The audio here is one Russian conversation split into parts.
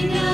Amen.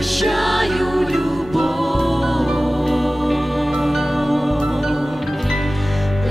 прощаю любовь.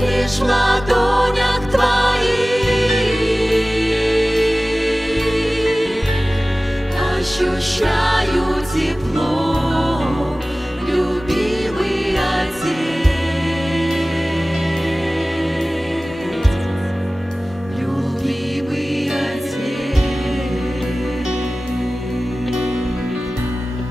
Лишь в ладонях твоих ощущаю.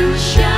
to shine.